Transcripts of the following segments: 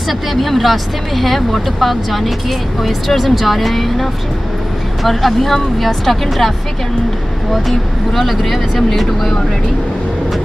देख सकते हैं, अभी हम रास्ते में हैं वाटर पार्क जाने के ओएस्टर्स हम जा रहे हैं ना? फिर और अभी हम we are stuck in traffic and बहुत ही बुरा लग रहा है, वैसे हम लेट हो गए ऑलरेडी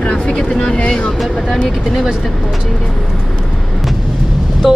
ट्रैफ़िक इतना है यहाँ पर, पता नहीं कितने बजे तक पहुँचेंगे। तो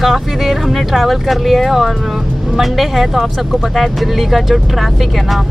काफ़ी देर हमने ट्रैवल कर लिया है और मंडे है तो आप सबको पता है दिल्ली का जो ट्रैफ़िक है ना,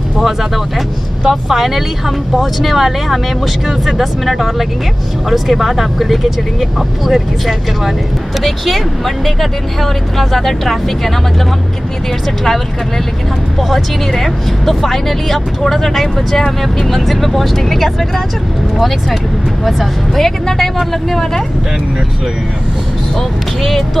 बहुत ज़्यादा होता है। तो अब फाइनली हम पहुँचने वाले हैं। हमें मुश्किल से 10 मिनट और लगेंगे और उसके बाद आपको लेके चलेंगे अप्पू घर की सैर करवाने। तो देखिए मंडे का दिन है और इतना ज़्यादा ट्रैफ़िक है ना मतलब हम कितनी देर से ट्रैवल कर रहे हैं लेकिन हम पहुँच ही नहीं रहे तो फाइनली अब थोड़ा सा टाइम बचा है हमें अपनी मंजिल में पहुँचने के लिए। कैसा लग रहा है बहुत एक्साइटेड हूँ बहुत ज़्यादा। भैया कितना टाइम और लगने वाला है? टेन मिनट्स लगेंगे आपको। ओके तो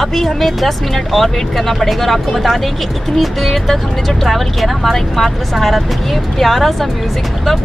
अभी हमें 10 मिनट और वेट करना पड़ेगा और आपको बता दें कि इतनी देर तक हमने जो ट्रैवल किया ना हमारा एकमात्र सहारा था कि ये प्यारा सा म्यूज़िक मतलब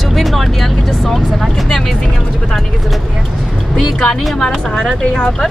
जुबिन नौटियाल के जो सॉन्ग्स है ना कितने अमेजिंग है मुझे बताने की ज़रूरत नहीं है। तो ये गाने ही हमारा सहारा थे यहाँ पर।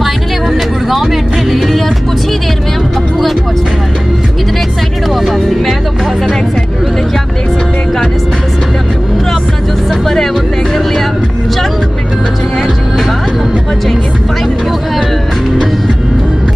फाइनली अब हमने गुड़गांव में एंट्री ले ली और कुछ ही देर में हम घर पहुँचने वाले हैं। कितने एक्साइटेड हो आप मैं तो बहुत ज़्यादा एक्साइटेड हूँ। देखिए आप देख सकते हैं गाने सुनते सुनते हमने पूरा अपना जो सफ़र है वो तय कर लिया। चंद मिनट बचे हैं जिनके बाद हम पहुँच जाएँगे फाइनली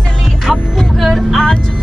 फाइनली घर आ चुका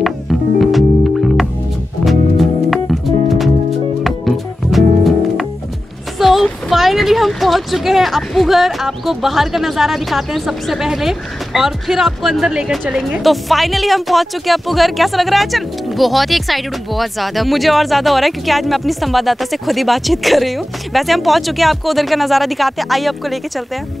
चुके हैं। अप्पू घर आपको बाहर का नज़ारा दिखाते हैं सबसे पहले और फिर आपको अंदर लेकर चलेंगे। तो फाइनली हम पहुँच चुके हैं अप्पू घर कैसा लग रहा है चल बहुत ही एक्साइटेड हूँ बहुत ज़्यादा। मुझे और ज़्यादा हो रहा है क्योंकि आज मैं अपनी संवाददाता से खुद ही बातचीत कर रही हूँ। वैसे हम पहुँच चुके हैं आपको उधर का नज़ारा दिखाते हैं। आइए आपको लेके चलते हैं।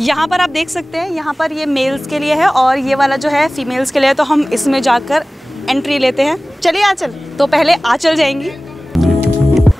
यहाँ पर आप देख सकते हैं यहाँ पर ये मेल्स के लिए है और ये वाला जो है फीमेल्स के लिए है तो हम इसमें जाकर एंट्री लेते हैं। चलिए आंचल। तो पहले आंचल जाएँगी।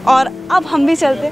और अब हम भी चलते।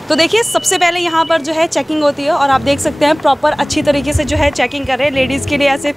तो देखिए, सबसे पहले यहाँ पर जो है चेकिंग होती है और आप देख सकते हैं प्रॉपर अच्छी तरीके से जो है चेकिंग कर रहे हैं। लेडीज़ के लिए ऐसे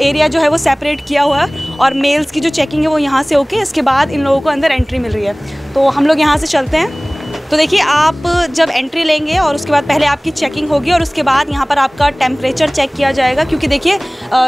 एरिया जो है वो सेपरेट किया हुआ है और मेल्स की जो चेकिंग है वो यहाँ से होके इसके बाद इन लोगों को अंदर एंट्री मिल रही है। तो हम लोग यहाँ से चलते हैं। तो देखिए, आप जब एंट्री लेंगे और उसके बाद पहले आपकी चेकिंग होगी और उसके बाद यहाँ पर आपका टेम्परेचर चेक किया जाएगा, क्योंकि देखिए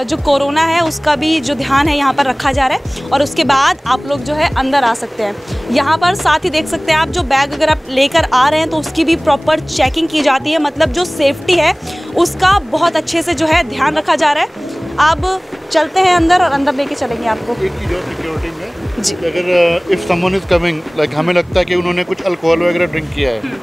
जो कोरोना है, उसका भी जो ध्यान है यहाँ पर रखा जा रहा है और उसके बाद आप लोग जो है अंदर आ सकते हैं। यहाँ पर साथ ही देख सकते हैं आप, जो बैग अगर आप लेकर आ रहे हैं तो उसकी भी प्रॉपर चेकिंग की जाती है। मतलब जो सेफ्टी है, उसका बहुत अच्छे से जो है ध्यान रखा जा रहा है। अब चलते हैं अंदर और अंदर लेके चलेंगे आपको। एक सिक्योरिटी में जी। अगर if someone is coming like हमें लगता है कि उन्होंने कुछ अल्कोहल वगैरह ड्रिंक किया है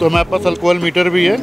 तो हमारे पास अल्कोहल मीटर भी है।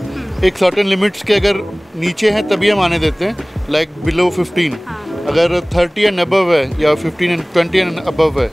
एक सर्टेन लिमिट्स के अगर नीचे हैं तभी हम आने देते हैं लाइक बिलो 15 अगर 30 एंड अबव है या 15 एंड 20 एंड अबव है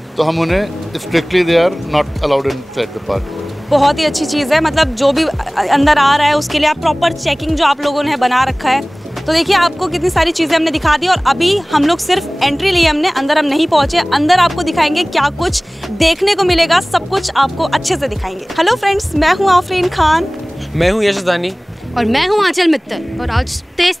तो हम उन्हें strictly they are not allowed inside the park बहुत ही अच्छी चीज़ है मतलब जो भी अंदर आ रहा है उसके लिए आप प्रॉपर चेकिंग जो आप लोगों ने बना रखा है तो देखिए आपको कितनी सारी चीज़ें हमने दिखा दी और अभी हम लोग सिर्फ़ एंट्री लिए हमने अंदर हम नहीं पहुँचे। अंदर आपको दिखाएँगे क्या कुछ देखने को मिलेगा सब कुछ आपको अच्छे से दिखाएँगे। हेलो फ्रेंड्स मैं हूँ आफरीन खान। मैं हूँ यशदानी और मैं हूँ आंचल मित्तल। और आज तेज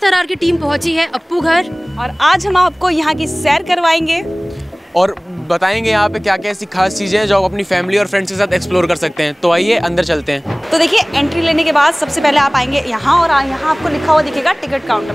तरार की टीम पहुँची है अप्पू घर। और आज हम आपको यहाँ की सैर करवाएँगे। और बताएँगे यहाँ पे क्या क्या ऐसी खास चीज़ें हैं जो आप अपनी फैमिली और फ्रेंड्स के साथ एक्सप्लोर कर सकते हैं। तो आइए, अंदर चलते हैं। तो देखिए एंट्री लेने के बाद सबसे पहले आप आएँगे यहाँ और यहाँ आपको लिखा हुआ दिखेगा टिकट काउंटर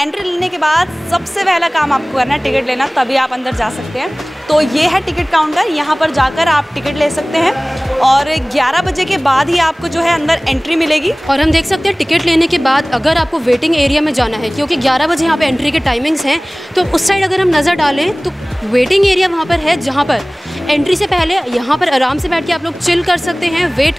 एंट्री लेने के बाद सबसे पहला काम आपको करना है टिकट लेना तभी आप अंदर जा सकते हैं। तो ये है टिकट काउंटर यहाँ पर जाकर आप टिकट ले सकते हैं और 11 बजे के बाद ही आपको जो है अंदर एंट्री मिलेगी। और हम देख सकते हैं टिकट लेने के बाद अगर आपको वेटिंग एरिया में जाना है क्योंकि 11 बजे यहाँ पे एंट्री के टाइमिंग्स हैं तो उस साइड अगर हम नज़र डालें तो वेटिंग एरिया वहाँ पर है जहाँ पर एंट्री से पहले यहाँ पर आराम से बैठ के आप लोग चिल कर सकते हैं वेट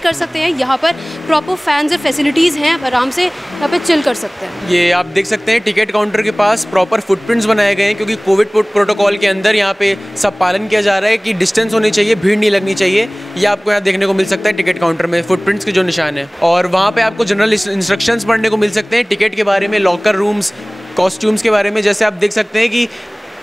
कर सकते हैं यहाँ पर प्रॉपर फैंस और फैसिलिटीज़ हैं आप आराम से यहाँ पर चिल कर सकते हैं। ये आप देख सकते हैं टिकट काउंटर के पास प्रॉपर फुटप्रिंट्स बनाए गए हैं, क्योंकि कोविड प्रोटोकॉल के अंदर यहाँ पे सब पालन किया जा रहा है कि डिस्टेंस होनी चाहिए, भीड़ नहीं लगनी चाहिए, ये आपको यहाँ देखने को मिल सकता है टिकट काउंटर में फुटप्रिंट्स के जो निशान है। और वहाँ पे आपको जनरल इंस्ट्रक्शंस पढ़ने को मिल सकते हैं टिकट के बारे में लॉकर रूम्स कॉस्ट्यूम्स के बारे में, जैसे आप देख सकते हैं कि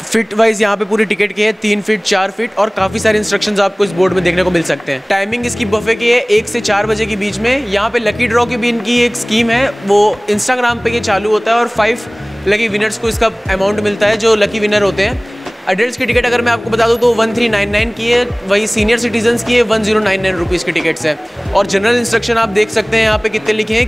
फिट वाइज यहाँ पे पूरी टिकट की है, तीन फीट चार फीट और काफ़ी सारे इंस्ट्रक्शंस आपको इस बोर्ड में देखने को मिल सकते हैं। टाइमिंग इसकी बफे की है, एक से चार बजे के बीच में। यहाँ पे लकी ड्रॉ की भी इनकी एक स्कीम है, वो इंस्टाग्राम पे ये चालू होता है और फाइव लकी विनर्स को इसका अमाउंट मिलता है, जो लकी विनर होते हैं। अडल्ट की टिकट अगर मैं आपको बता दूँ तो वन थ्री नाइन नाइन की है, वही सीनियर सिटीजन्स की है one zero nine nine rupees की टिकट्स हैं। और जनरल इंस्ट्रक्शन आप देख सकते हैं, यहाँ पे कितने लिखे हैं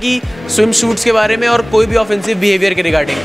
कि स्विम शूट्स के बारे में और कोई भी ऑफेंसिव बिहेवियर के रिगार्डिंग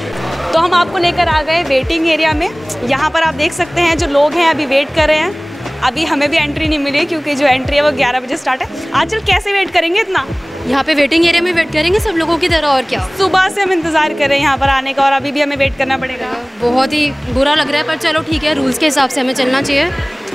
तो हम आपको लेकर आ गए वेटिंग एरिया में। यहाँ पर आप देख सकते हैं, जो लोग हैं, अभी वेट कर रहे हैं। अभी हमें भी एंट्री नहीं मिली, क्योंकि जो एंट्री है वो 11 बजे स्टार्ट है। आजकल कैसे वेट करेंगे इतना? यहाँ पे वेटिंग एरिया में वेट करेंगे सब लोगों की तरह और क्या? सुबह से हम इंतज़ार कर रहे हैं यहाँ पर आने का और अभी भी हमें वेट करना पड़ेगा। बहुत ही बुरा लग रहा है पर चलो ठीक है रूल्स के हिसाब से हमें चलना चाहिए।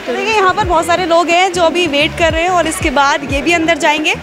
तो देखिए यहाँ पर बहुत सारे लोग हैं जो अभी वेट कर रहे हैं और इसके बाद ये भी अंदर जाएँगे।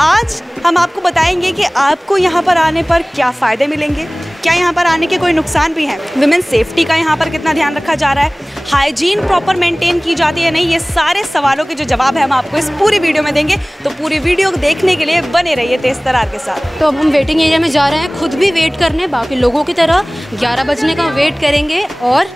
आज हम आपको बताएँगे कि आपको यहाँ पर आने पर क्या फ़ायदे मिलेंगे। क्या यहाँ पर आने के कोई नुकसान भी हैं? वुमेन सेफ्टी का यहाँ पर कितना ध्यान रखा जा रहा है? हाइजीन प्रॉपर मेंटेन की जाती है नहीं? ये सारे सवालों के जो जवाब है हम आपको इस पूरी वीडियो में देंगे। तो पूरी वीडियो को देखने के लिए बने रहिए तेज तरार के साथ। तो अब हम वेटिंग एरिया में जा रहे हैं। खुद भी वेट करने बाकी लोगों की तरह 11 बजने का वेट करेंगे और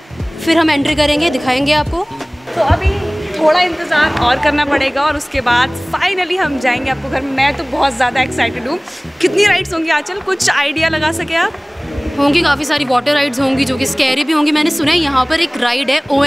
फिर हम एंट्री करेंगे दिखाएँगे आपको। तो अभी थोड़ा इंतज़ार और करना पड़ेगा और उसके बाद फाइनली हम जाएँगे आपको घर में। मैं तो बहुत ज़्यादा एक्साइटेड हूँ। कितनी राइड्स होंगी आजकल? कुछ आइडिया लगा सके आप? होंगी काफ़ी सारी वाटर राइड्स होंगी जो कि स्कैरी भी होंगी। मैंने सुना है यहाँ पर एक राइड है ओ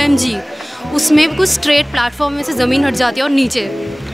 उसमें कुछ स्ट्रेट प्लेटफॉर्म में से ज़मीन हट जाती है और नीचे।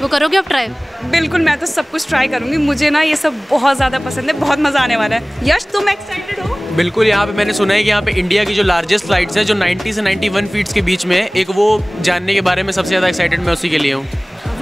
वो करोगे आप ट्राई बिल्कुल मैं तो सब कुछ ट्राई करूँगी। मुझे ना ये सब बहुत ज़्यादा पसंद है बहुत मज़ा आने वाला है। यश तुम एक्साइटेड हो? बिल्कुल यहाँ पे मैंने सुना है कि यहाँ पे इंडिया की जो लार्जेस्ट फ्लाइट्स है जो 90 से 91 फीट्स के बीच में है एक वो जानने के बारे में सबसे ज़्यादा एक्साइटेड मैं उसी के लिए हूँ।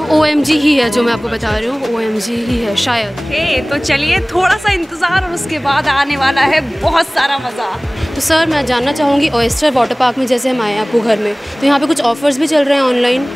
ओएमजी ही है जो मैं आपको बता रही हूँ OMG ही है शायद। हे तो चलिए थोड़ा सा इंतज़ार और उसके बाद आने वाला है बहुत सारा मज़ा। तो सर मैं जानना चाहूँगी ओएस्टर वाटर पार्क में जैसे हम आए हैं आपको घर में तो यहाँ पे कुछ ऑफर्स भी चल रहे हैं ऑनलाइन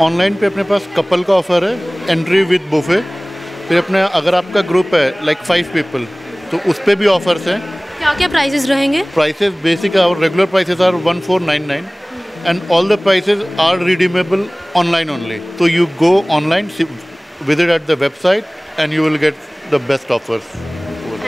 ऑनलाइन पे अपने पास कपल का ऑफ़र है एंट्री विद बुफे फिर अपने अगर आपका ग्रुप है लाइक फाइव पीपल तो उस पर भी ऑफर्स हैं। क्या क्या प्राइजेस रहेंगे? प्राइसेस बेसिक और regular prices are one four nine nine and all the prices are redeemable online only. So you go online, visit at the website, and you will get the best offers.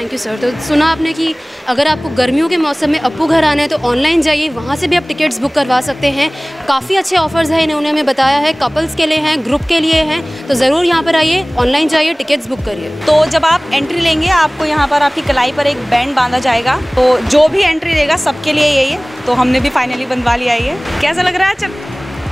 Thank you sir तो सुना आपने कि अगर आपको गर्मियों के मौसम में अपू घर आना है तो ऑनलाइन जाइए। वहाँ से भी आप टिकट्स बुक करवा सकते हैं। काफ़ी अच्छे ऑफर्स हैं इन्होंने हमें बताया है। कपल्स के लिए हैं ग्रुप के लिए हैं। तो ज़रूर यहाँ पर आइए ऑनलाइन जाइए टिकट्स बुक करिए। तो जब आप एंट्री लेंगे आपको यहाँ पर आपकी कलाई पर एक बैंड बांधा जाएगा। तो जो भी एंट्री लेगा सबके लिए यही है। तो हमने भी फाइनली बंधवा लिया ये। कैसा लग रहा है? चल।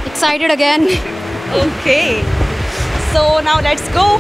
Excited again okay so now let's go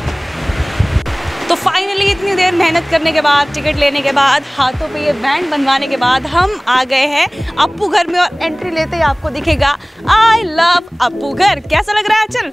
तो फाइनली इतनी देर मेहनत करने के बाद टिकट लेने के बाद, हाथों पे ये बैंड बनवाने के बाद हम आ गए हैं अप्पू घर में और एंट्री लेते ही आपको दिखेगा आई लव अप्पू घर। कैसा लग रहा है चल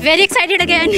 वेरी एक्साइटेड अगेन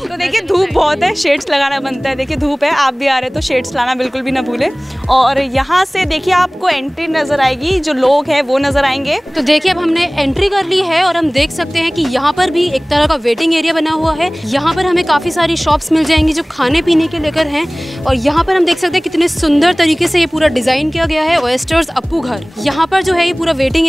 तो देखिए धूप बहुत है शेड्स लगाना बनता है। देखिए धूप है आप भी आ रहे हैं तो शेड्स लाना बिल्कुल भी ना भूलें। और यहाँ से देखिए आपको एंट्री नज़र आएगी जो लोग हैं वो नज़र आएँगे। तो देखिए अब हमने एंट्री कर ली है और हम देख सकते हैं कि यहाँ पर भी एक तरह का वेटिंग एरिया बना हुआ है। यहाँ पर हमें काफ़ी सारी शॉप्स मिल जाएँगी जो खाने पीने के लेकर हैं। और यहाँ पर हम देख सकते हैं कितने सुंदर तरीके से ये पूरा डिज़ाइन किया गया है ओएस्टर्स अपू घर। यहाँ पर जो है ये पूरा वेटिंग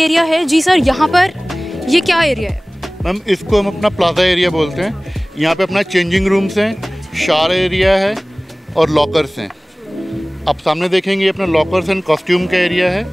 एरिया है। जी सर यहाँ पर ये क्या एरिया है? मैम इसको हम अपना प्लाजा एरिया बोलते हैं। यहाँ पे अपना चेंजिंग रूम्स हैं शार एरिया है और लॉकर्स हैं। आप सामने देखेंगे अपना लॉकर्स एंड कॉस्ट्यूम का एरिया है।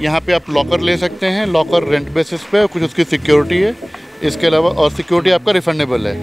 यहाँ पे आप लॉकर ले सकते हैं लॉकर रेंट बेसिस पे कुछ उसकी सिक्योरिटी है। इसके अलावा और सिक्योरिटी आपका रिफंडेबल है।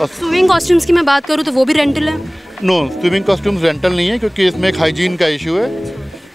और स्विमिंग कॉस्ट्यूम्स की मैं बात करूँ तो वो भी रेंटल है? नो स्विमिंग कॉस्ट्यूम्स रेंटल नहीं है क्योंकि इसमें एक हाइजीन का इशू है।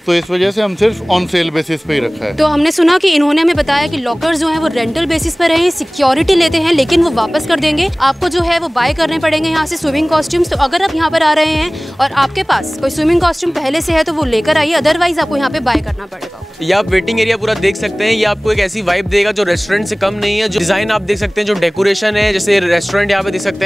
तो इस वजह से हम सिर्फ़ ऑन सेल बेसिस पे ही रखा है। तो हमने सुना कि इन्होंने हमें बताया कि लॉकर जो है वो रेंटल बेसिस पर है सिक्योरिटी लेते हैं लेकिन वो वापस कर देंगे। आपको जो है वो बाय करने पड़ेंगे यहाँ से स्विमिंग कॉस्ट्यूम्स तो अगर आप यहाँ पर आ रहे हैं और आपके पास कोई स्विमिंग कॉस्ट्यूम पहले से है तो वो लेकर आइए अदरवाइज़ आपको यहाँ पे बाय करना पड़ेगा। ये आप वेटिंग एरिया पूरा देख सकते हैं। ये आपको एक ऐसी वाइब देगा जो रेस्टोरेंट से कम नहीं है। जो डिज़ाइन आप देख सकते हैं जो डेकोरेशन है जैसे रेस्टोरेंट यहाँ पे देख सकते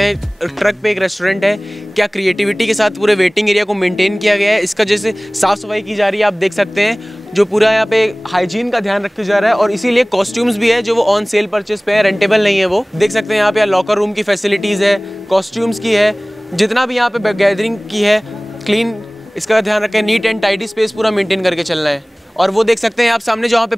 हैं ट्रक पे एक रेस्टोरेंट है। क्या क्रिएटिविटी के साथ पूरे वेटिंग एरिया को मेंटेन किया गया है? इसका जैसे साफ़ सफ़ाई की जा रही है आप देख सकते हैं, जो पूरा यहाँ पे हाइजीन का ध्यान रखा जा रहा है और इसीलिए कॉस्ट्यूम्स भी है, जो वो ऑन सेल परचेज पे है रेंटेबल नहीं है वो। देख सकते हैं यहाँ पे लॉकर रूम की फैसिलिटीज़ है कॉस्ट्यूम्स की है, जितना भी यहाँ पे गैदरिंग की है क्लीन इसका ध्यान रखें नीट एंड टाइडी स्पेस पूरा मेंटेन करके चलना है। और वो देख सकते हैं आप सामने जो वहाँ पे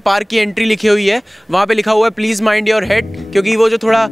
पार्क की एंट्री लिखी हुई है, वहाँ पे लिखा हुआ है प्लीज़ माइंड योर हेड क्योंकि वो जो थोड़ा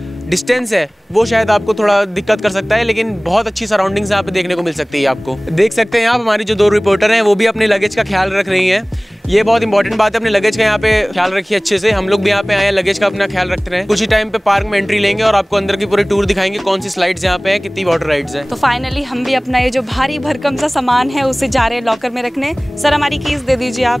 डिस्टेंस है, वो शायद आपको थोड़ा दिक्कत कर सकता है, लेकिन बहुत अच्छी सराउंडिंग्स यहाँ पे देखने को मिल सकती है आपको। देख सकते हैं आप, हमारी जो दो रिपोर्टर हैं, वो भी अपने लगेज का ख्याल रख रही हैं। ये बहुत इंपॉर्टेंट बात है, अपने लगेज का यहाँ पे ख्याल रखिए अच्छे से। हम लोग भी यहाँ पे आए हैं लगेज का अपना ख्याल रखते हैं कुछ ही टाइम पे पार्क में एंट्री लेंगे और आपको अंदर की पूरी टूर दिखाएँगे कौन सी स्लाइड्स यहाँ पे हैं, कितनी वाटर राइड्स हैं। तो फाइनली हम भी अपना ये जो भारी भरकम सा सामान है, उसे जा रहे हैं लॉकर में रखने। सर, हमारी कीज दे दीजिए आप।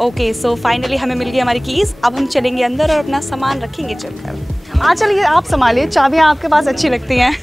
ओके सो फाइनली हमें मिल गई हमारी कीज़ अब हम चलेंगे अंदर और अपना सामान रखेंगे चलकर. आ चलिए आप संभालिए. चाबियाँ आपके पास अच्छी लगती हैं.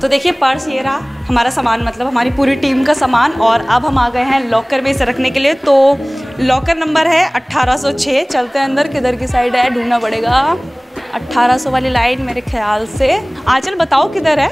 तो देखिए, पर्स ये रहा, हमारा सामान मतलब हमारी पूरी टीम का सामान. और अब हम आ गए हैं लॉकर में इसे रखने के लिए. तो लॉकर नंबर है 1806 चलते हैं अंदर, किधर की साइड है, ढूंढना पड़ेगा. 1800 वाली लाइन मेरे ख्याल से. आचल, बताओ किधर है?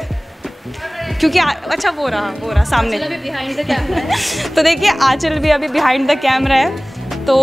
क्योंकि आ, अच्छा वो रहा वो रहा सामने। तो देखिए आंचल भी अभी बिहाइंड द कैमरा है। तो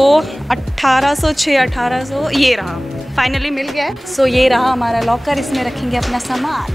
1806 1800 ये रहा फाइनली मिल गया है। सो ये रहा हमारा लॉकर इसमें रखेंगे अपना सामान।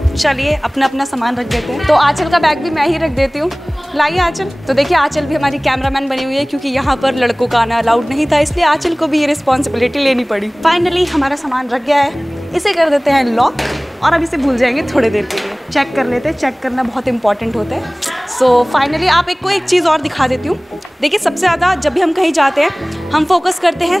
चलिए अपना अपना सामान रख देते हैं। तो आंचल का बैग भी मैं ही रख देती हूँ। लाइए आंचल। तो देखिए आंचल भी हमारी कैमरामैन बनी हुई है क्योंकि यहाँ पर लड़कों का आना अलाउड नहीं था इसलिए आंचल को भी ये रिस्पॉन्सिबिलिटी लेनी पड़ी। फाइनली हमारा सामान रख गया है। इसे कर देते हैं लॉक और अब इसे भूल जाएँगे थोड़ी देर के लिए। चेक कर लेते हैं चेक करना बहुत इंपॉर्टेंट होता है। सो so, फाइनली आप एक को एक चीज़ और दिखा देती हूँ। देखिए सबसे ज़्यादा जब भी हम कहीं जाते हैं हम फोकस करते हैं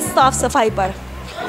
साफ़ सफ़ाई पर।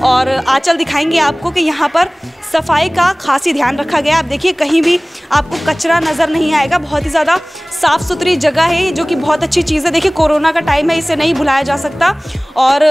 और आंचल दिखाएँगे आपको कि यहाँ पर सफ़ाई का खासी ध्यान रखा गया आप देखिए कहीं भी आपको कचरा नज़र नहीं आएगा। बहुत ही ज़्यादा साफ़ सुथरी जगह है जो कि बहुत अच्छी चीज़ है। देखिए कोरोना का टाइम है इसे नहीं भुलाया जा सकता। और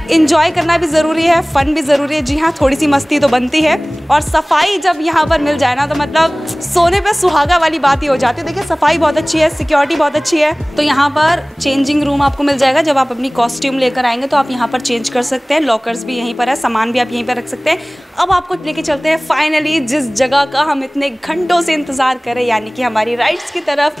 इन्जॉय करना भी ज़रूरी है फ़न भी ज़रूरी है। जी हाँ थोड़ी सी मस्ती तो बनती है। और सफ़ाई जब यहाँ पर मिल जाए ना तो मतलब सोने पे सुहागा वाली बात ही हो जाती है। देखिए, सफ़ाई बहुत अच्छी है सिक्योरिटी बहुत अच्छी है। तो यहाँ पर चेंजिंग रूम आपको मिल जाएगा। जब आप अपनी कॉस्ट्यूम लेकर आएँगे तो आप यहाँ पर चेंज कर सकते हैं। लॉकर्स भी यहीं पर है, सामान भी आप यहीं पर रख सकते हैं। अब आपको लेके चलते हैं फाइनली जिस जगह का हम इतने घंटों से इंतज़ार करें यानी कि हमारी राइट्स की तरफ़।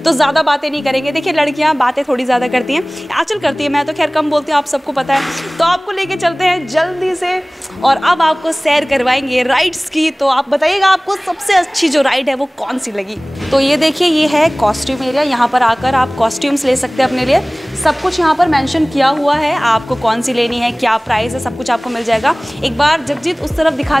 तो ज़्यादा बातें नहीं करेंगे। देखिए, लड़कियाँ बातें थोड़ी ज़्यादा करती हैं। आचल करती है, मैं तो खैर कम बोलती हूँ, आप सबको पता है। तो आपको लेके चलते हैं जल्दी से। और अब आपको सैर करवाएँगे राइड्स की तो आप बताइएगा आपको सबसे अच्छी जो राइड है वो कौन सी लगी? तो ये देखिए ये है कॉस्ट्यूम एरिया यहाँ पर आकर आप कॉस्ट्यूम्स ले सकते हैं अपने लिए। सब कुछ यहाँ पर मेंशन किया हुआ है आपको कौन सी लेनी है क्या प्राइस है सब कुछ आपको मिल जाएगा। एक बार जगजीत उस तरफ़ दिखा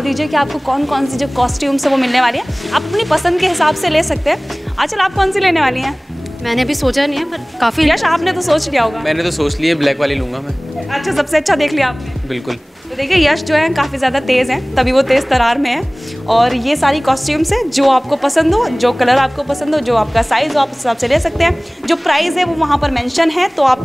दीजिए कि आपको कौन कौन सी जो कॉस्ट्यूम्स है वो मिलने वाली है। आप अपनी पसंद के हिसाब से ले सकते हैं। आचल आप कौन सी लेने वाली हैं? मैंने अभी सोचा नहीं है पर काफ़ी यश आपने तो सोच लिया होगा। मैंने तो सोच लिया ब्लैक वाली लूँगा मैं। अच्छा सबसे अच्छा देख लिया आपने। बिल्कुल। तो देखिए यश जो है काफ़ी ज़्यादा तेज़ हैं तभी वो तेज़ तरार में है। और ये सारी कॉस्ट्यूम्स हैं जो आपको पसंद हो जो कलर आपको पसंद हो जो आपका साइज़ हो आप उस हिसाब से ले सकते हैं। जो प्राइस है वो वहाँ पर मेंशन है तो आप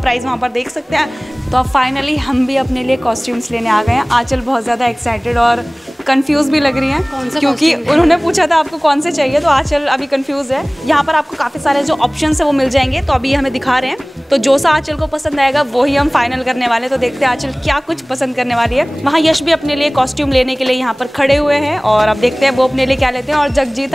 प्राइस वहाँ पर देख सकते हैं। तो अब फाइनली हम भी अपने लिए कॉस्ट्यूम्स लेने आ गए हैं। आंचल बहुत ज़्यादा एक्साइटेड और कंफ्यूज भी लग रही हैं कौन सा क्योंकि उन्होंने पूछा था आपको कौन से चाहिए तो आंचल अभी कंफ्यूज है। यहाँ पर आपको काफ़ी सारे जो ऑप्शन है वो मिल जाएँगे तो अभी हमें दिखा रहे हैं। तो जो सा आंचल को पसंद आएगा वही हम फाइनल करने वाले हैं। तो देखते हैं आंचल क्या कुछ पसंद करने वाली है। वहाँ यश भी अपने लिए कॉस्ट्यूम लेने के लिए यहाँ पर खड़े हुए हैं और अब देखते हैं वो अपने लिए क्या लेते हैं। और जगजीत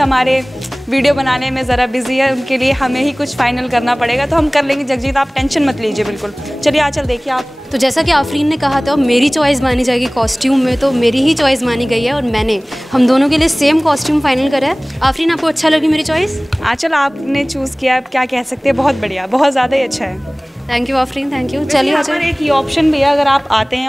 हमारे वीडियो बनाने में ज़रा बिज़ी है उनके लिए हमें ही कुछ फाइनल करना पड़ेगा। तो हम कर लेंगे। जगजीत आप टेंशन मत लीजिए बिल्कुल। चलिए आचल देखिए आप। तो जैसा कि आफरीन ने कहा था मेरी चॉइस मानी जाएगी कॉस्ट्यूम में तो मेरी ही चॉइस मानी गई है और मैंने। हम दोनों के लिए सेम कॉस्ट्यूम फाइनल करा है। आफरीन आपको अच्छा लगी मेरी चॉइस आंचल आपने चूज़ किया। आप क्या कह सकते हैं? बहुत बढ़िया बहुत ज़्यादा ही अच्छा है। Thank you Afreen thank you चलिए यहाँ पर एक ये ऑप्शन भी है अगर आप आते हैं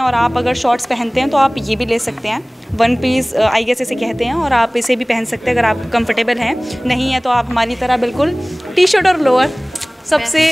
और आप अगर शॉर्ट्स पहनते हैं तो आप ये भी ले सकते हैं। वन पीस आई गेस इसे कहते हैं और आप इसे भी पहन सकते हैं अगर आप कंफर्टेबल हैं। नहीं है तो आप हमारी तरह बिल्कुल टी शर्ट और लोअर सबसे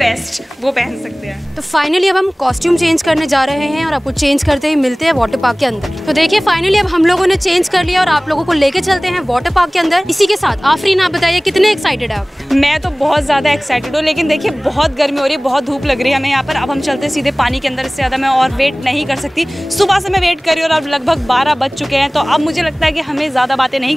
बेस्ट वो पहन सकते हैं। तो फाइनली अब हम कॉस्ट्यूम चेंज करने जा रहे हैं और आपको चेंज करते ही मिलते हैं वाटर पार्क के अंदर। तो देखिए फाइनली अब हम लोगों ने चेंज कर लिया और आप लोगों को लेके चलते हैं वाटर पार्क के अंदर। इसी के साथ आफरीन आप बताइए कितने एक्साइटेड है आप? मैं तो बहुत ज़्यादा एक्साइटेड हूँ लेकिन देखिए बहुत गर्मी हो रही है बहुत धूप लग रही है हमें यहाँ पर। अब हम चलते सीधे पानी के अंदर इससे ज़्यादा मैं और वेट नहीं कर सकती। सुबह से मैं वेट कर रही हूँ और अब लगभग बारह बज चुके हैं तो अब मुझे लगता है कि हमें ज़्यादा बातें नहीं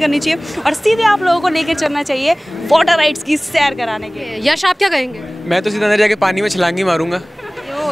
करनी चाहिए और सीधे आप लोगों को लेकर चलना चाहिए वाटर राइड्स की सैर कराने के यश आप क्या कहेंगे? मैं तो सीधा अंदर जाके पानी में छलांगी मारूँगा।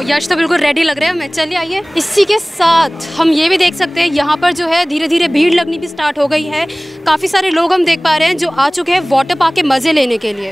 यश तो बिल्कुल रेडी लग रहे हैं। हमें चलिए आइए। इसी के साथ हम ये भी देख सकते हैं यहाँ पर जो है धीरे धीरे भीड़ लगनी भी स्टार्ट हो गई है। काफ़ी सारे लोग हम देख पा रहे हैं जो आ चुके हैं वाटर पार्क के मज़े लेने के लिए।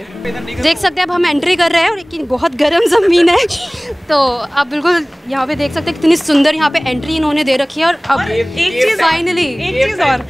देख सकते हैं अब हम एंट्री कर रहे हैं लेकिन बहुत गर्म ज़मीन है। तो आप बिल्कुल यहाँ पे देख सकते हैं कितनी सुंदर यहाँ पे एंट्री इन्होंने दे रखी है और अब एक चीज़ फाइनली एक चीज़ और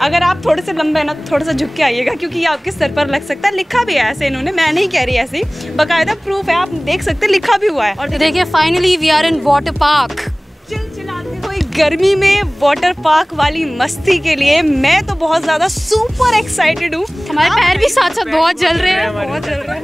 अगर आप थोड़े से लंबे ना तो थोड़ा सा झुक के आइएगा क्योंकि ये आपके सर पर लग सकता है। लिखा भी है ऐसे इन्होंने मैं नहीं कह रही ऐसे। बाकायदा प्रूफ है आप देख सकते हैं लिखा भी हुआ है। और देखिए finally we are in water park चिलचिलाते हुए गर्मी में वाटर पार्क वाली मस्ती के लिए मैं तो बहुत ज़्यादा सुपर एक्साइटेड हूँ। हमारे पैर भी साथ साथ बहुत जल रहे हैं। बहुत जल रहा है।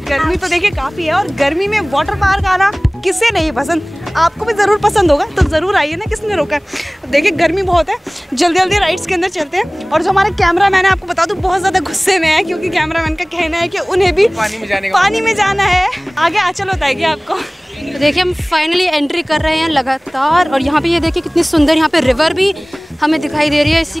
गर्मी तो देखिए काफ़ी है और गर्मी में वाटर पार्क आना किसे नहीं पसंद? आपको भी ज़रूर पसंद होगा तो ज़रूर आइए ना किसने रोका है? देखिए गर्मी बहुत है। जल्दी जल्दी राइड्स के अंदर चलते हैं। और जो हमारे कैमरा मैन है आपको बता दूँ बहुत ज़्यादा गुस्से में है क्योंकि कैमरा मैन का कहना है कि उन्हें भी पानी में जाने पानी में जाना है। आगे आंचल बताएगी आपको? तो देखिए हम फाइनली एंट्री कर रहे हैं लगातार और यहाँ पे ये देखिए कितनी सुंदर यहाँ पे रिवर भी हमें दिखाई दे रही है। इसी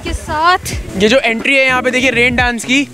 के साथ ये जो एंट्री है यहाँ पे देखिए रेन डांस की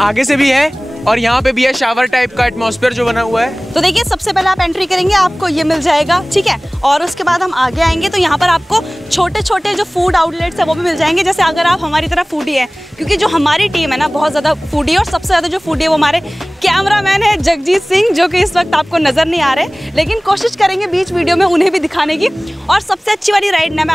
आगे से भी है और यहाँ पे भी है शावर टाइप का एटमॉस्फेयर जो बना हुआ है। तो देखिए सबसे पहले आप एंट्री करेंगे आपको ये मिल जाएगा ठीक है? और उसके बाद हम आगे आएँगे तो यहाँ पर आपको छोटे छोटे जो फ़ूड आउटलेट्स है वो भी मिल जाएँगे। जैसे अगर आप हमारी तरह फूडी है क्योंकि जो हमारी टीम है ना बहुत ज़्यादा फूडी है और सबसे ज़्यादा जो फूडी है वो हमारे कैमरामैन है जगजीत सिंह जो कि इस वक्त आपको नज़र नहीं आ रहे लेकिन कोशिश करेंगे बीच वीडियो में उन्हें भी दिखाने की। और सबसे अच्छी वाली राइड ना मैं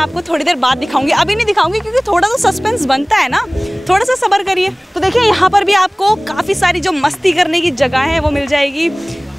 आपको थोड़ी देर बाद दिखाऊँगी। अभी नहीं दिखाऊँगी क्योंकि थोड़ा तो सस्पेंस बनता है ना। थोड़ा सा सबर करिए। तो देखिए यहाँ पर भी आपको काफ़ी सारी जो मस्ती करने की जगह है वो मिल जाएगी।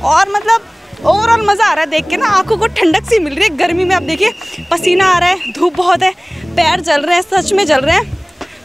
और मतलब ओवरऑल मज़ा आ रहा है देख के ना। आँखों को ठंडक सी मिल रही है। गर्मी में आप देखिए पसीना आ रहा है धूप बहुत है पैर जल रहे हैं सच में जल रहे हैं।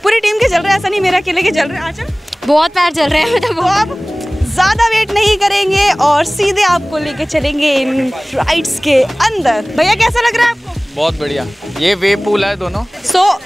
पूरी टीम के जल रहे हैं ऐसा नहीं मेरा अकेले के जल रहे हैं। आचल बहुत पैर जल रहे हैं। तो अब ज़्यादा वेट नहीं करेंगे और सीधे आपको लेके चलेंगे इन राइड्स के अंदर। भैया कैसा लग रहा है आपको? बहुत बढ़िया। ये वेव पूल है दोनों। सो so,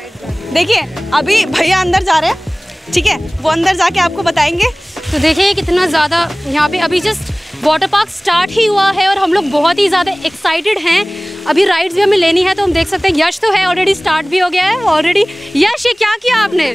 देखिए अभी भैया अंदर जा रहे हैं ठीक है? वो अंदर जाके आपको बताएँगे। तो देखिए कितना ज़्यादा यहाँ पे अभी जस्ट वाटर पार्क स्टार्ट ही हुआ है और हम लोग बहुत ही ज़्यादा एक्साइटेड हैं। अभी राइड्स भी हमें लेनी है तो हम देख सकते हैं यश तो है ऑलरेडी स्टार्ट भी हो गया है ऑलरेडी यश ये क्या किया आपने?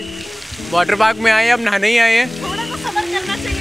वाटर पार्क में आए हैं अब नहाने ही आए हैं।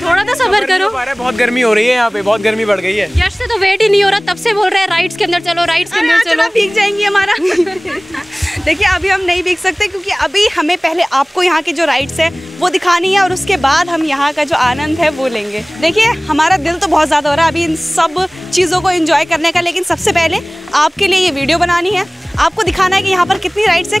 थोड़ा तो सबर करो। बहुत गर्मी हो रही है यहाँ पे बहुत गर्मी बढ़ गई है। यश से तो वेट ही नहीं हो रहा तब से बोल रहे हैं राइड्स के अंदर चलो राइड्स के अंदर चलो। भीग जाएँगी हमारा। देखिए अभी हम नहीं भीग सकते क्योंकि अभी हमें पहले आपको यहाँ की जो राइड्स है वो दिखानी है और उसके बाद हम यहाँ का जो आनंद है वो लेंगे। देखिए हमारा दिल तो बहुत ज़्यादा हो रहा है अभी इन सब चीज़ों को एंजॉय करने का लेकिन सबसे पहले आपके लिए ये वीडियो बनानी है। आपको दिखाना है कि यहाँ पर कितनी राइड्स है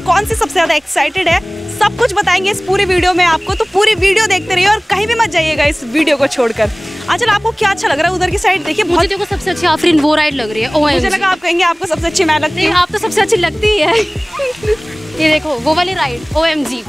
कौन सी सबसे ज़्यादा एक्साइटेड है। सब कुछ बताएँगे इस पूरी वीडियो में आपको तो पूरी वीडियो देखते रहिए और कहीं भी मत जाइएगा इस वीडियो को छोड़कर। अच्छा आपको क्या अच्छा लग रहा है उधर की साइड देखिए मुझे देखो सबसे अच्छी आफरीन वो राइड लग रही है मुझे लगा आप कहेंगे आपको सबसे अच्छी मैं लगती है आप तो सबसे अच्छी लगती ही है। ये देखो वो वाली राइड ओएमजी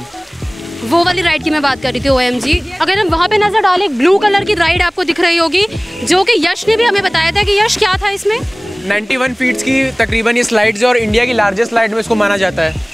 वो वाली राइड की मैं बात कर रही थी ओएमजी अगर हम वहाँ पे नज़र डालें ब्लू कलर की राइड आपको दिख रही होगी जो कि यश ने भी हमें बताया था कि यश क्या था इसमें? 91 फीट्स की तकरीबन ये स्लाइड है और इंडिया की लार्जेस्ट स्लाइड में इसको माना जाता है।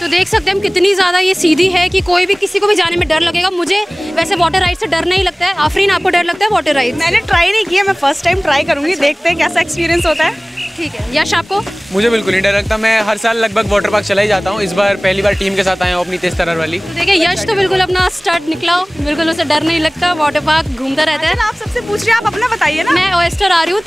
तो देख सकते हैं हम कितनी ज़्यादा ये सीधी है कि कोई भी किसी को भी जाने में डर लगेगा। मुझे वैसे वाटर राइड से डर नहीं लगता है। आफरीन आपको डर लगता है वाटर राइड मैंने ट्राई नहीं किया मैं फ़र्स्ट टाइम ट्राई करूँगी। देखते हैं कैसा एक्सपीरियंस होता है। ठीक है। यश आपको? मुझे बिल्कुल नहीं डर लगता। मैं हर साल लगभग वाटर पार्क चला ही जाता हूँ। इस बार पहली बार टीम के साथ आया हूँ अपनी तेज तरह वाली। तो देखिए यश तो बिल्कुल अपना स्टार्ट निकला। बिल्कुल उसे डर नहीं लगता। वाटर पार्क घूमता रहता है। आप सबसे पूछ रहे हैं आप अपना बताइए ना। मैं ओएस्टर आ रही हूँ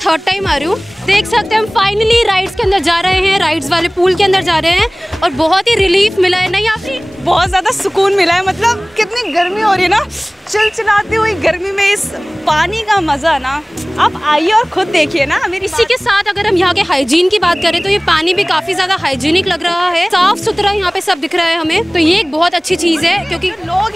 थर्ड टाइम आ रही हूँ। देख सकते हैं हम फाइनली राइड्स के अंदर जा रहे हैं राइड्स वाले पूल के अंदर जा रहे हैं और बहुत ही रिलीफ मिला है। नहीं आपकी बहुत ज़्यादा सुकून मिला है। मतलब कितनी गर्मी हो रही है ना। चिलचिलाती हुई गर्मी में इस पानी का मज़ा ना। आप आइए और खुद देखिए ना मेरी इसी के साथ अगर हम यहाँ के हाइजीन की बात करें तो ये पानी भी काफ़ी ज़्यादा हाइजीनिक लग रहा है। साफ़ सुथरा यहाँ पे सब दिख रहा है हमें। तो ये एक बहुत अच्छी चीज़ है क्योंकि लोग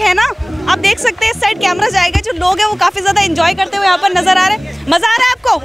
है ना आप देख सकते हैं इस साइड कैमरा जाएगा जो लोग है वो काफ़ी ज़्यादा इंजॉय करते हुए यहाँ पर नज़र आ रहे हैं। मज़ा आ रहा है आपको?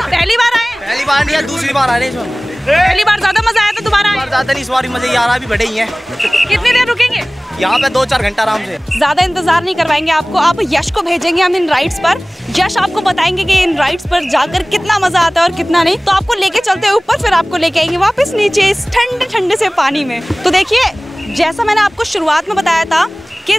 पहली बार आए पहली बार नहीं दूसरी बार आ रहे हैं पहली बार ज़्यादा मज़ा आया था दोबारा ज़्यादा नहीं इस बार मज़े आ रहा अभी बड़े ही हैं। कितनी देर रुकेंगे? यहाँ पे दो चार घंटा आराम से। ज़्यादा इंतज़ार नहीं करवाएँगे आपको। आप यश को भेजेंगे हम इन राइड्स पर। यश आपको बताएँगे कि इन राइड्स पर जाकर कितना मज़ा आता है और कितना नहीं। तो आपको लेके चलते हैं ऊपर फिर आपको लेके आएँगे वापस नीचे इस ठंडे ठंडे से पानी में। तो देखिए जैसा मैंने आपको शुरुआत में बताया था कि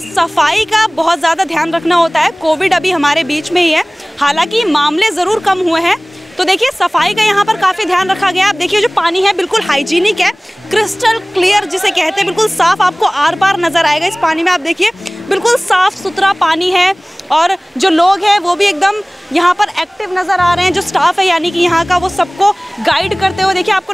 सफ़ाई का बहुत ज़्यादा ध्यान रखना होता है। कोविड अभी हमारे बीच में ही है। हालाँकि मामले ज़रूर कम हुए हैं। तो देखिए, सफ़ाई का यहाँ पर काफ़ी ध्यान रखा गया है। आप देखिए, जो पानी है, बिल्कुल हाइजीनिक है, क्रिस्टल क्लियर जिसे कहते हैं, बिल्कुल साफ़ आपको आर पार नज़र आएगा। इस पानी में आप देखिए बिल्कुल साफ़ सुथरा पानी है और जो लोग हैं वो भी एकदम यहाँ पर एक्टिव नज़र आ रहे हैं जो स्टाफ है यानी कि यहाँ का वो सबको गाइड करते हुए देखिए आपको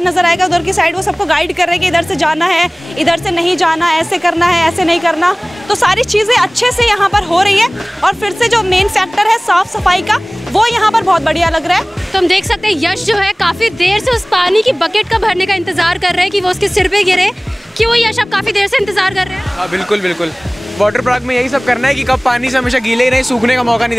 नज़र आएगा उधर की साइड वो सबको गाइड कर रहे हैं कि इधर से जाना है इधर से नहीं जाना ऐसे करना है ऐसे नहीं करना। तो सारी चीज़ें अच्छे से यहाँ पर हो रही है और फिर से जो मेन फैक्टर है साफ़ सफ़ाई का वो यहाँ पर बहुत बढ़िया लग रहा है। तो हम देख सकते हैं यश जो है काफ़ी देर से उस पानी की बकेट का भरने का इंतज़ार कर रहे हैं कि वो उसके सिर पे गिरे कि वो यश आप काफ़ी देर से इंतज़ार कर रहे हैं। हाँ बिल्कुल बिल्कुल। वाटर पार्क में यही सब करना है कि कब पानी से हमेशा गीले ही रहे सूखने का मौका नहीं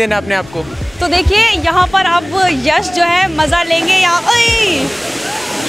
देना अपने आप को। तो देखिए यहाँ पर अब यश जो है मज़ा लेंगे यहाँ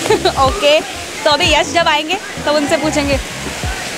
ओके तो अभी यश जब आएँगे तब तो उनसे पूछेंगे।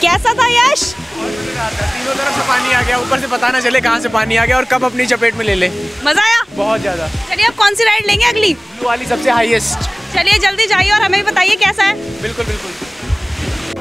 कैसा था यश? तीनों तरफ़ से पानी आ गया ऊपर से पता ना चले कहाँ से पानी आ गया और कब अपनी चपेट में ले ले। मज़ा आया? बहुत ज़्यादा। चलिए अब कौन सी राइड लेंगे अगली? वाली सबसे हाईएस्ट चलिए जल्दी जाइए और हमें भी बताइए कैसा है। बिल्कुल बिल्कुल।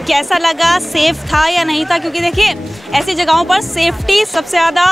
कैसा लगा सेफ़ था या नहीं था? क्योंकि देखिए ऐसी जगहों पर सेफ्टी सबसे ज़्यादा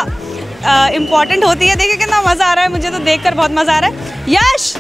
इम्पोर्टेंट होती है। देखिए कितना मज़ा आ रहा है मुझे तो देखकर बहुत मज़ा आ रहा है। यश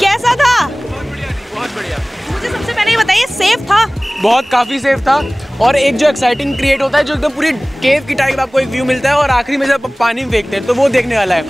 कैसा था? बहुत बढ़िया। मुझे सबसे पहले ये बताइए सेफ़ था? बहुत काफ़ी सेफ़ था। और एक जो एक्साइटिंग क्रिएट होता है जो एकदम पूरी केव की टाइप आपको एक व्यू मिलता है और आखिरी में जब पानी में फेंकते हैं तो वो देखने वाला है।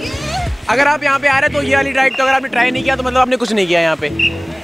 अगर आप यहाँ पे आ रहे हैं तो ये वाली राइड तो अगर आपने ट्राई नहीं किया तो मतलब आपने कुछ नहीं किया यहाँ पे।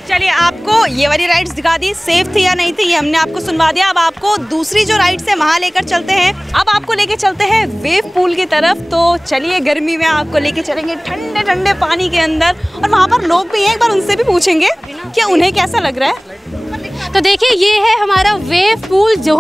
चलिए, आपको ये वाली राइड्स दिखा दी सेफ़ थी या नहीं थी, ये हमने आपको सुनवा दिया। अब आपको दूसरी जो राइड्स है, वहाँ लेकर चलते हैं। अब आपको लेके चलते हैं वेव पूल की तरफ़। तो चलिए, गर्मी में आपको लेके चलेंगे ठंडे ठंडे पानी के अंदर। और वहाँ पर लोग भी हैं, एक बार उनसे भी पूछेंगे कि उन्हें कैसा लग रहा है। तो देखिए, ये है हमारा वेव पूल जो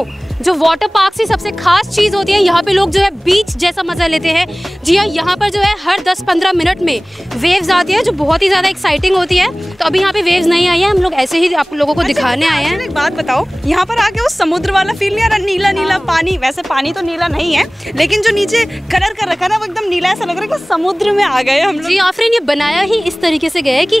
जो वाटर पार्क से सबसे खास चीज़ होती है यहाँ पे लोग जो है बीच जैसा मज़ा लेते हैं। जी हाँ यहाँ पर जो है हर 10-15 मिनट में वेव्स आती है जो बहुत ही ज़्यादा एक्साइटिंग होती है। तो अभी यहाँ पे वेव्स नहीं आई है हम लोग ऐसे ही आप लोगों को अच्छा, दिखाने आए हैं। एक बात बताओ यहाँ पर आके वो समुद्र वाला फील नहीं आ रहा नीला नीला पानी। वैसे पानी तो नीला नहीं है लेकिन जो नीचे कलर कर रखा ना वो एकदम नीला ऐसा लग रहा है कि समुद्र में आ गए हम जी आफरीन ये बनाया ही इस तरीके से गया है कि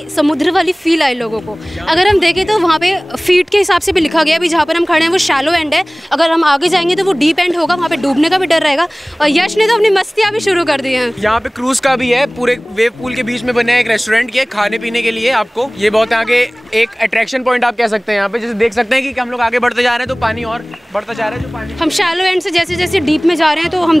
समुद्र वाली फील आए लोगों को। अगर हम देखें तो वहाँ पे फीट के हिसाब से भी लिखा गया अभी जहाँ पर हम खड़े हैं वो शैलो एंड है। अगर हम आगे जाएँगे तो वो डीप एंड होगा वहाँ पे डूबने का भी डर रहेगा। और यश ने तो अपनी मस्तियाँ भी शुरू कर दी हैं। यहाँ पे क्रूज का भी है पूरे वेव पूल के बीच में बना है एक रेस्टोरेंट की खाने पीने के लिए आपको। ये बहुत आगे एक अट्रैक्शन पॉइंट आप कह सकते हैं यहाँ पे जैसे देख सकते हैं कि हम लोग आगे बढ़ते जा रहे हैं तो पानी और बढ़ता जा रहा है जो पानी हम शैलो एंड से जैसे जैसे डीप में जा रहे हैं तो हम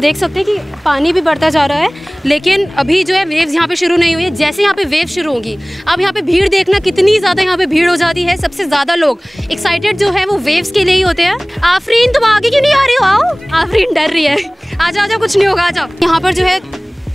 देख सकते हैं कि पानी भी बढ़ता जा रहा है लेकिन अभी जो है वेव्स यहाँ पे शुरू नहीं हुई है। जैसे यहाँ पे वेव शुरू होगी अब यहाँ पे भीड़ देखना कितनी ज़्यादा यहाँ पे भीड़ हो जाती है सबसे ज़्यादा लोग एक्साइटेड जो है वो वेव्स के लिए ही होते हैं। आफरीन तुम आगे क्यों नहीं आ रही हो? आओ। आफरीन डर रही है। आ जाओ कुछ नहीं होगा आ जाओ। यहाँ पर जो है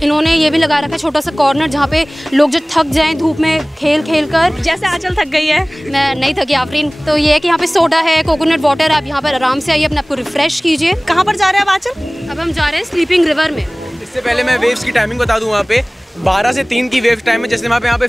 इन्होंने ये भी लगा रखा है छोटा सा कॉर्नर जहाँ पे लोग जो थक जाएँ धूप में खेल खेल कर। जैसे आंचल थक गई है। मैं नहीं थकी आफरीन। तो ये है कि यहाँ पे सोडा है कोकोनट वाटर आप यहाँ पर आराम से आइए अपने आपको रिफ्रेश कीजिए। कहाँ पर जा रहे हैं अब आंचल? अब हम जा रहे हैं स्लीपिंग रिवर में। इससे पहले मैं वेव्स की टाइमिंग बता दूँ वहाँ पे। 12 से तीन की वेव टाइम है जैसे वहाँ पे यहाँ पे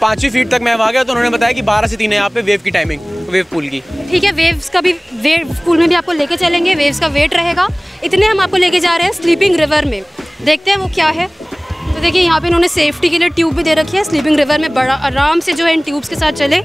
पाँचवीं फीट तक मैं वहाँ गया तो उन्होंने बताया कि 12 से तीन है यहाँ पे वेव की टाइमिंग वेव पूल की। ठीक है वेव्स का भी वेव पूल में भी आपको लेके चलेंगे वेव्स का वेट रहेगा। इतने हम आपको लेके जा रहे हैं स्लीपिंग रिवर में। देखते हैं वो क्या है। तो देखिए यहाँ पे इन्होंने सेफ्टी के लिए ट्यूब भी दे रखी है। स्लीपिंग रिवर में बड़ा आराम से जो है इन ट्यूब्स के साथ चले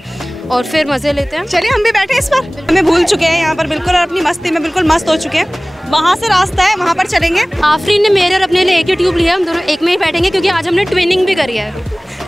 और फिर मज़े लेते हैं। चलिए हम भी बैठे इस पर। हमें भूल चुके हैं यहाँ पर बिल्कुल और अपनी मस्ती में बिल्कुल मस्त हो चुके हैं। वहाँ से रास्ता है वहाँ पर चलेंगे। आफरीन ने मेरे और अपने लिए एक ही ट्यूब लिया हम दोनों एक में ही बैठेंगे क्योंकि आज हमने ट्विनिंग भी करी है।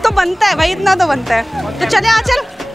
तो बनता है भाई इतना तो बनता है। तो चले जाऊँगी मैं।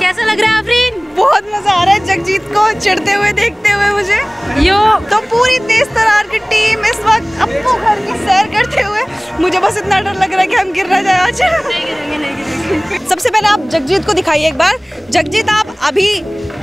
कैसा लग रहा है आफरीन? बहुत मज़ा आ रहा है जगजीत को चिढ़ते हुए देखते हुए मुझे। यो। तो पूरी तेज तरार की टीम इस वक्त अपने घर की सैर करते हुए मुझे बस इतना डर लग रहा है कि हम गिर ना जाए आज। नहीं गिरेंगे नहीं गिरेंगे। सबसे पहले आप जगजीत को दिखाइए एक बार। जगजीत आप अभी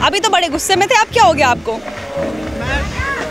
अभी तो बड़े गुस्से में थे अब क्या हो गया आपको?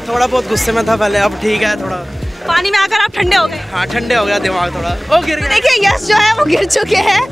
थोड़ा बहुत गुस्से में था पहले अब ठीक है थोड़ा। पानी में आकर आप ठंडे हो गए। हाँ ठंडे हो गया दिमाग थोड़ा। ओ गिर तो देखिए यश जो है वो गिर चुके हैं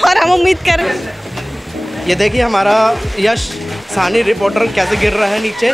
और हम उम्मीद कर रहे हैं। ये देखिए हमारा यश सानी रिपोर्टर कैसे गिर रहा है नीचे।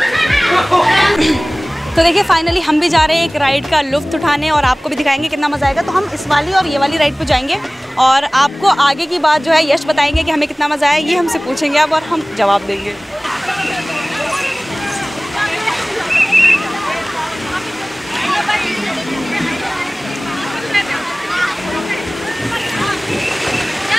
तो देखिए फाइनली हम भी जा रहे हैं एक राइड का लुफ्त उठाने और आपको भी दिखाएँगे कितना मज़ा आएगा। तो हम इस वाली और ये वाली राइड पर जाएँगे और आपको आगे की बात जो है यश बताएँगे कि हमें कितना मज़ा आया ये हमसे पूछेंगे अब और हम जवाब देंगे।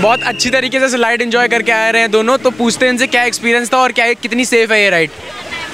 बहुत अच्छी तरीके से स्लाइड एंजॉय करके आ रहे हैं दोनों तो पूछते हैं इनसे क्या एक्सपीरियंस था और क्या कितनी सेफ़ है ये राइड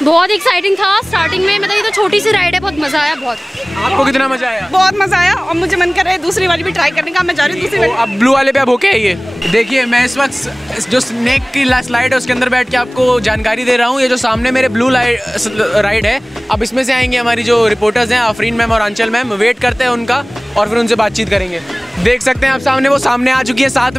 बहुत एक्साइटिंग था। स्टार्टिंग में मतलब ये तो छोटी सी राइड है बहुत मज़ा आया बहुत। आपको कितना मज़ा आया? बहुत मज़ा आया और मुझे मन कर रहा है दूसरी वाली भी ट्राई करने का। मैं जा रही हूँ दूसरी तो वाली अब ब्लू वाले पे आप होके आइए देखिए मैं इस वक्त जो स्नेक की स्लाइड है उसके अंदर बैठ के आपको जानकारी दे रहा हूँ। ये जो सामने मेरे ब्लू राइड है अब इसमें से आएँगे हमारी जो रिपोर्टर्स हैं आफरीन मैम और आंचल मैम। वेट करते हैं उनका और फिर उनसे बातचीत करेंगे। देख सकते हैं आप सामने वो सामने आ चुकी है साथ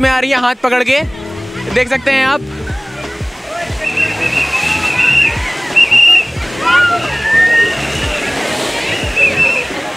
में आ रही है हाथ पकड़ के। देख सकते हैं आप।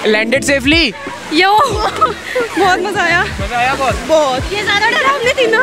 लैंडेड सेफली यो बहुत मज़ा आया। मज़ा आया बहुत? बहुत। ये ज़्यादा डरावनी थी ना।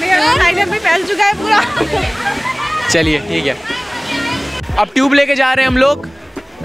मेरा टाइगर भी फैल चुका है पूरा। चलिए ठीक है। अब ट्यूब लेके जा रहे हैं हम लोग।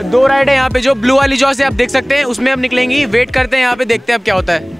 दो राइड है यहाँ पे जो ब्लू वाली जो से आप देख सकते हैं। उसमें हम निकलेंगी। वेट करते हैं यहाँ पे देखते हैं अब क्या होता है।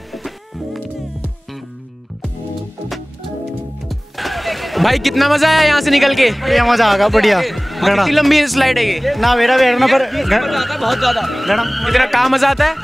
भाई कितना मज़ा आया यहाँ से निकल के? ये मज़ा आ गया बढ़िया कितनी लंबी स्लाइड है ये? ना मेरा बैठना पर बहुत ज़्यादा। कितना कहाँ मज़ा आता है?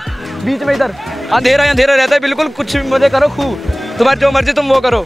बीच में इधर। अंधेरा अंधेरा रहता है बिल्कुल। कुछ भी मज़े करो खूब। तुम्हारी जो मर्ज़ी तुम वो करो।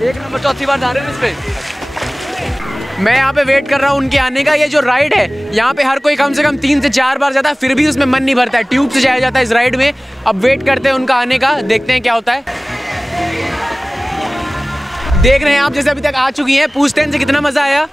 एक नंबर चौथी बार जा रहे हो इस पे। मैं यहाँ पे वेट कर रहा हूँ उनके आने का। ये जो राइड है, यहाँ पे हर कोई कम से कम तीन से चार बार जाता है, फिर भी उसमें मन नहीं भरता है। ट्यूब से जाया जाता है इस राइड में। अब वेट करते हैं उनका आने का, देखते हैं क्या होता है। देख रहे हैं आप, जैसे अभी तक आ चुकी हैं। पूछते हैं कितना मज़ा आया।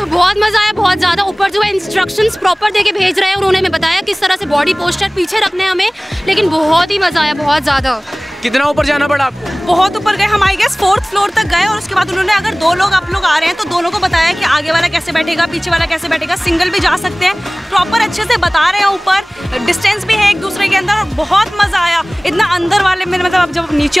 बहुत मज़ा आया, बहुत ज़्यादा। ऊपर जो है इंस्ट्रक्शंस प्रॉपर देके भेज रहे हैं। उन्होंने बताया किस तरह से बॉडी पोस्टर पीछे रखना हमें। लेकिन बहुत ही मज़ा आया, बहुत ज़्यादा। कितना ऊपर जाना पड़ा आपको? बहुत ऊपर गए हम आई गेस फोर्थ फ्लोर तक गए और उसके बाद उन्होंने अगर दो लोग आप लोग आ रहे हैं तो दोनों को बताया कि आगे वाला कैसे बैठेगा पीछे वाला कैसे बैठेगा सिंगल भी जा सकते हैं। प्रॉपर अच्छे से बता रहे हैं ऊपर डिस्टेंस भी है एक दूसरे के अंदर और बहुत मज़ा आया। इतना अंदर वाले में मतलब आप जब नीचे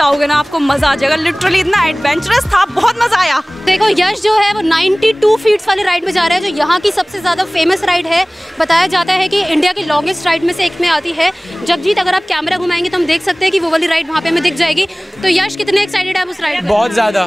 आओगे ना आपको मज़ा आ जाएगा। लिटरली इतना एडवेंचरस था बहुत मज़ा आया। देखो यश जो है वो 92 फीट्स वाले राइड में जा रहा है जो यहाँ की सबसे ज़्यादा फ़ेमस राइड है। बताया जाता है कि इंडिया की लॉन्गेस्ट राइड में से एक में आती है। जगजीत अगर आप कैमरा घुमाएँगे तो हम देख सकते हैं कि वो वाली राइड वहाँ पे हमें दिख जाएगी। तो यश कितने एक्साइटेड है उस राइड बहुत ज़्यादा।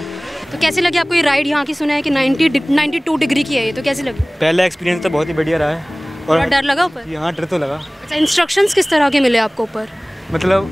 तो कैसी लगी आपको ये राइड यहाँ की? सुना है कि 90 92 डिग्री की है ये तो कैसी लगी? पहला एक्सपीरियंस तो बहुत ही बढ़िया रहा है। थोड़ा डर लगा ऊपर? यहाँ डर तो लगा। अच्छा इंस्ट्रक्शंस किस तरह के मिले आपको ऊपर? मतलब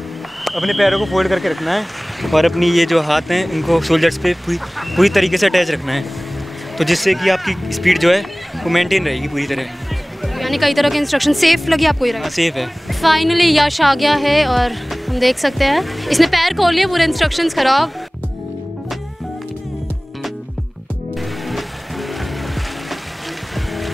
अपने पैरों को फोल्ड करके रखना है और अपनी ये जो हाथ हैं इनको शोल्डर्स पे पूरी पूरी तरीके से अटैच रखना है। तो जिससे कि आपकी स्पीड जो है वो मेंटेन रहेगी पूरी तरह। यानी कई तरह के इंस्ट्रक्शन सेफ़ लगी आपको ये राइड हाँ सेफ़ है। फाइनली यश आ गया है और हम देख सकते हैं। इसने पैर खोल लिए पूरे इंस्ट्रक्शंस खराब।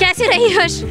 कैसी रही यश?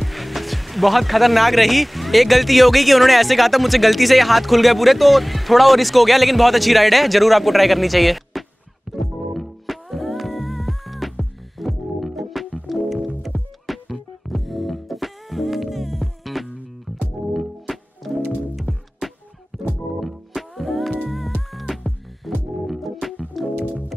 बहुत खतरनाक रही। एक गलती हो गई कि उन्होंने ऐसे कहा था मुझसे गलती से ये हाथ खुल गए पूरे तो थोड़ा और रिस्क हो गया लेकिन बहुत अच्छी राइड है। ज़रूर आपको ट्राई करनी चाहिए।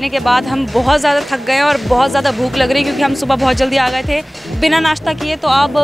लेने के बाद हम बहुत ज़्यादा थक गए और बहुत ज़्यादा भूख लग रही क्योंकि हम सुबह बहुत जल्दी आ गए थे। बिना नाश्ता किए तो अब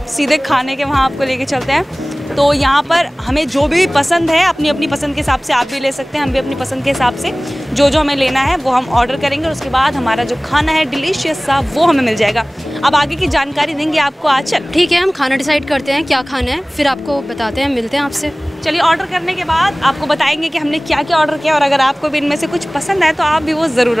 सीधे खाने के वहाँ आपको लेके चलते हैं। तो यहाँ पर हमें जो भी पसंद है अपनी अपनी पसंद के हिसाब से आप भी ले सकते हैं, हम भी अपनी पसंद के हिसाब से जो जो हमें लेना है वो हम ऑर्डर करेंगे और उसके बाद हमारा जो खाना है डिलीशियस सा वो हमें मिल जाएगा। अब आगे की जानकारी देंगे आपको आचल ठीक है, हम खाना डिसाइड करते हैं क्या खाना है, फिर आपको बताते हैं, मिलते हैं आपसे। चलिए ऑर्डर करने के बाद आपको बताएँगे कि हमने क्या क्या ऑर्डर किया और अगर आपको भी इनमें से कुछ पसंद है तो आप भी वो ज़रूर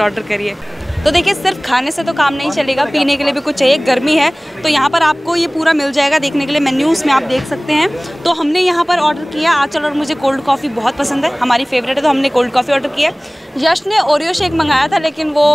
ऑर्डर करिए। तो देखिए सिर्फ़ खाने से तो काम नहीं चलेगा पीने के लिए भी कुछ चाहिए गर्मी है तो यहाँ पर आपको ये पूरा मिल जाएगा देखने के लिए मेन्यूज़ में आप देख सकते हैं। तो हमने यहाँ पर ऑर्डर किया आचल और मुझे कोल्ड कॉफ़ी बहुत पसंद है हमारी फेवरेट है तो हमने कोल्ड कॉफ़ी ऑर्डर किया। यश ने ओरियो शेक मंगाया था लेकिन वो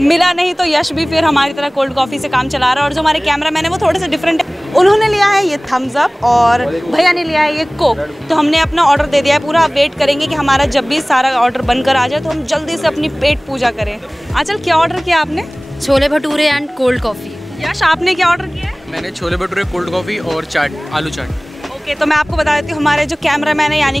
मिला नहीं तो यश भी फिर हमारी तरह कोल्ड कॉफ़ी से काम चला रहा है और जो हमारे कैमरा मैन है वो थोड़े से डिफरेंट है। उन्होंने लिया है ये थम्स अप और भैया ने लिया है ये कोक तो हमने अपना ऑर्डर दे दिया है पूरा वेट करेंगे कि हमारा जब भी सारा ऑर्डर बनकर आ जाए तो हम जल्दी से अपनी पेट पूजा करें। आचल क्या ऑर्डर किया आपने? Chole bhature and cold coffee Yash आपने क्या ऑर्डर किया है? मैंने छोले भटूरे कोल्ड कॉफ़ी और चाट आलू चाट। ओके तो मैं आपको बता देती हूँ हमारे जो कैमरा मैन है यानी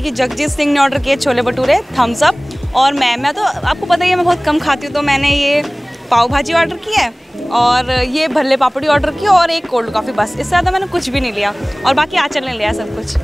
कि जगजीत सिंह ने ऑर्डर किए छोले भटूरे थम्स अप और मैं मैं तो आपको पता ही है मैं बहुत कम खाती हूँ तो मैंने ये पाव भाजी ऑर्डर की है। और ये भल्ले पापड़ी ऑर्डर की और एक कोल्ड कॉफ़ी बस। इससे ज़्यादा मैंने कुछ भी नहीं लिया। और बाकी आचल ने लिया सब कुछ।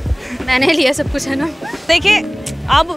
मैंने लिया सब कुछ है ना? देखिए अब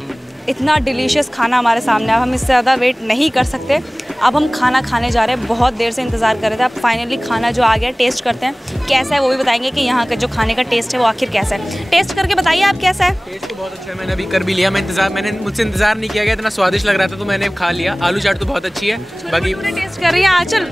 इतना डिलीशियस खाना हमारे सामने अब हम इससे ज़्यादा वेट नहीं कर सकते। अब हम खाना खाने जा रहे हैं। बहुत देर से इंतज़ार कर रहे थे। अब फाइनली खाना जो आ गया टेस्ट करते हैं। कैसा है वो भी बताएँगे कि यहाँ का जो खाने का टेस्ट है वो आखिर कैसा है। टेस्ट करके बताइए आप कैसा है। टेस्ट तो बहुत अच्छा है। मैंने अभी कर भी लिया। मैं इंतज़ार मैंने मुझसे इंतज़ार नहीं किया गया। इतना स्वादिष्ट लग रहा था तो मैंने खा लिया। आलू चाट तो बहुत अच्छी है। बाकी टेस्ट कर रही है। आंचल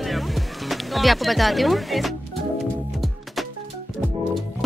अभी आपको बताती हूँ।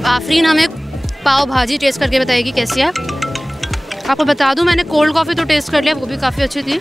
आफरीन हमें पाव भाजी टेस्ट करके बताएगी कैसी है। आपको बता दूँ, मैंने कोल्ड कॉफ़ी तो टेस्ट कर लिया, वो भी काफ़ी अच्छी थी।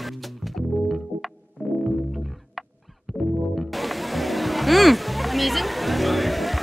हम्म,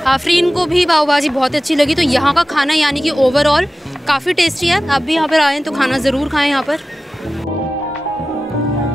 आफरीन को भी पाव भाजी बहुत अच्छी लगी तो यहाँ का खाना यानी कि ओवरऑल काफ़ी टेस्टी है। आप भी यहाँ पर आए तो खाना ज़रूर खाएँ यहाँ पर।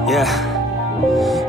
Yeah.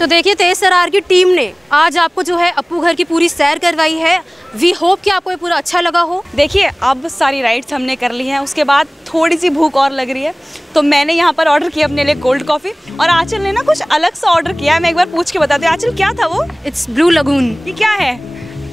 तो देखिए तेज सरार की टीम ने आज आपको जो है अपू घर की पूरी सैर करवाई है। वी होप कि आपको ये पूरा अच्छा लगा हो। देखिए अब सारी राइड्स हमने कर ली हैं। उसके बाद थोड़ी सी भूख और लग रही है तो मैंने यहाँ पर ऑर्डर किया अपने लिए कोल्ड कॉफ़ी और आंचल ने ना कुछ अलग सा ऑर्डर किया है। मैं एक बार पूछ के बताती हूँ आंचल क्या था वो? इट्स ब्लू लगून ये क्या है?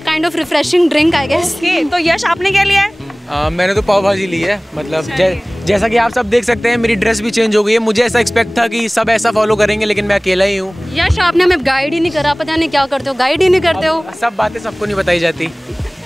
Kind of refreshing drink I guess तो यश आपने क्या लिया है? आ, मैंने तो पाव भाजी ली है मतलब जै, जैसा कि आप सब देख सकते हैं मेरी ड्रेस भी चेंज हो गई है। मुझे ऐसा एक्सपेक्ट था कि सब ऐसा फॉलो करेंगे लेकिन मैं अकेला ही हूँ। यश आपने हमें गाइड ही नहीं करा पता नहीं क्या करते हो गाइड ही नहीं करते हो। सब बातें सबको नहीं बताई जाती।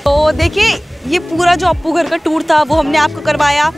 तो देखिए ये पूरा जो अपू घर का टूर था वो हमने आपको करवाया।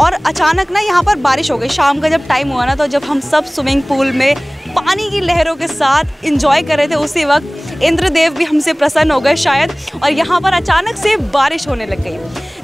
और अचानक ना यहाँ पर बारिश हो गई। शाम का जब टाइम हुआ ना तो जब हम सब स्विमिंग पूल में पानी की लहरों के साथ इंजॉय कर रहे थे उसी वक्त इंद्रदेव भी हमसे प्रसन्न हो गए शायद, और यहाँ पर अचानक से बारिश होने लग गई।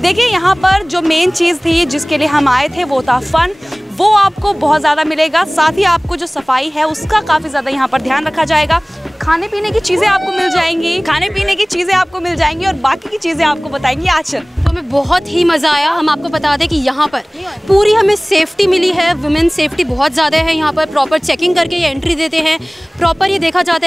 देखिए, यहाँ पर जो मेन चीज़ थी जिसके लिए हम आए थे वो था फ़न वो आपको बहुत ज़्यादा मिलेगा, साथ ही आपको जो सफ़ाई है उसका काफ़ी ज़्यादा यहाँ पर ध्यान रखा जाएगा। खाने पीने की चीज़ें आपको मिल जाएँगी, खाने पीने की चीज़ें आपको मिल जाएँगी और बाकी की चीज़ें आपको बताएँगी आचल तो हमें बहुत ही मज़ा आया। हम आपको बता दें कि यहाँ पर पूरी हमें सेफ्टी मिली है। वुमेन सेफ्टी बहुत ज़्यादा है यहाँ पर। प्रॉपर चेकिंग करके ये एंट्री देते हैं। प्रॉपर ये देखा जाता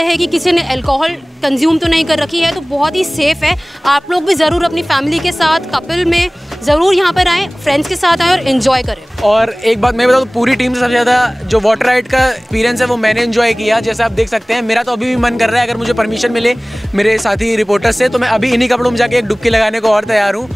है कि किसी ने अल्कोहल कंज्यूम तो नहीं कर रखी है तो बहुत ही सेफ़ है। आप लोग भी ज़रूर अपनी फैमिली के साथ कपल में ज़रूर यहाँ पर आएँ फ्रेंड्स के साथ आएँ और इन्जॉय करें। और एक बात मैं बताऊँ, पूरी टीम से सबसे ज़्यादा जो वाटर राइड का एक्सपीरियंस है, वो मैंने इन्जॉय किया। जैसे आप देख सकते हैं, मेरा तो अभी भी मन कर रहा है, अगर मुझे परमिशन मिले मेरे साथी रिपोर्टर्स से तो मैं अभी इन्हीं कपड़ों में जाके एक डुबकी लगाने को और तैयार हूँ।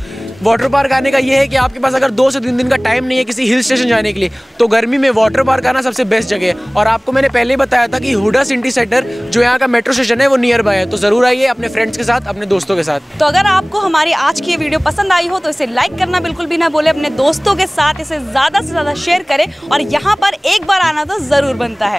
वाटर पार्क आने का ये है कि आपके पास अगर दो से तीन दिन का टाइम नहीं है किसी हिल स्टेशन जाने के लिए तो गर्मी में वाटर पार्क आना सबसे बेस्ट जगह है। और आपको मैंने पहले ही बताया था कि हुडा सिटी सेंटर, जो यहाँ का मेट्रो स्टेशन है, वो नियर बाय है। तो ज़रूर आइए अपने फ्रेंड्स के साथ, अपने दोस्तों के साथ। तो अगर आपको हमारी आज की ये वीडियो पसंद आई हो तो इसे लाइक करना बिल्कुल भी ना बोले अपने दोस्तों के साथ इसे ज़्यादा से ज़्यादा शेयर करें, और यहाँ पर एक बार आना तो ज़रूर बनता है।